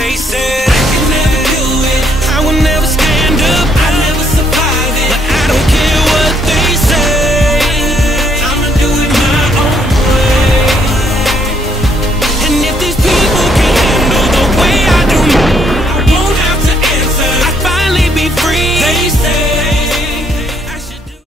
chasing